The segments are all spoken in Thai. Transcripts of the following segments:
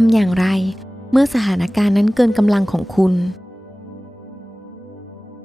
ทำอย่างไร เมื่อสถานการณ์นั้นเกินกำลังของคุณ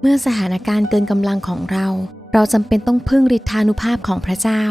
เมื่อสถานการณ์เกินกำลังของเรา เราจำเป็นต้องพึ่งฤทธานุภาพของพระเจ้า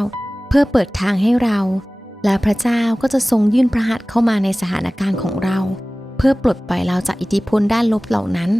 เพื่อเปิดทางให้เรา และพระเจ้าก็จะทรงยื่นพระหัตถ์เข้ามาในสถานการณ์ของเรา เพื่อปลดปล่อยเราจากอิทธิพลด้านลบเหล่านั้น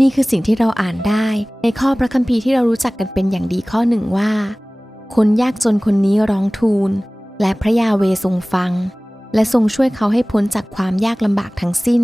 นี่คือสิ่งที่เราอ่านได้ในข้อพระคัมภีร์ที่เรารู้จักกันเป็นอย่างดีข้อหนึ่งว่า คนยากจนคนนี้ร้องทูล และพระยาเวทรงฟัง และทรงช่วยเขาให้พ้นจากความยากลำบากทั้งสิ้น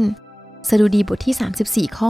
สดุดีบทที่ 34 ข้อ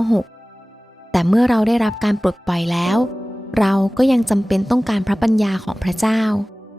6 แต่เมื่อเราได้รับการปลดปล่อยแล้ว เราก็ยังจำเป็นต้องการพระปัญญาของพระเจ้า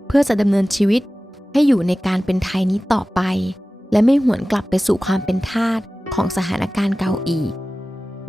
เพื่อจะดำเนินชีวิตให้อยู่ในการเป็นไทยนี้ต่อไป และไม่หวนกลับไปสู่ความเป็นทาสของสถานการณ์เก่าอีก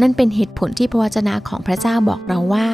นั่นเป็นเหตุผลที่พระวจนะของพระเจ้าบอกเราว่า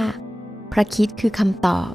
พระคิดคือคำตอบ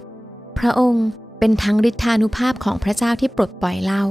พระองค์เป็นทั้งฤทธานุภาพของพระเจ้าที่ปลดปล่อยเรา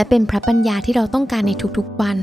และเป็นพระปัญญาที่เราต้องการในทุกๆวัน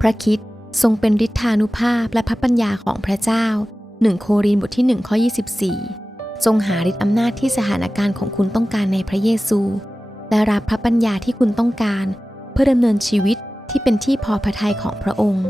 พระคิดทรงเป็นฤทธานุภาพและพระปัญญาของพระเจ้า 1 โครินธ์บทที่1ข้อ24 จงหาฤทธิอำนาจที่สถานการณ์ของคุณต้องการในพระเยซู และรับพระปัญญาที่คุณต้องการ เพื่อดำเนินชีวิตที่เป็นที่พอพระทัยของพระองค์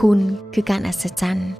คุณคือการอัศจรรย์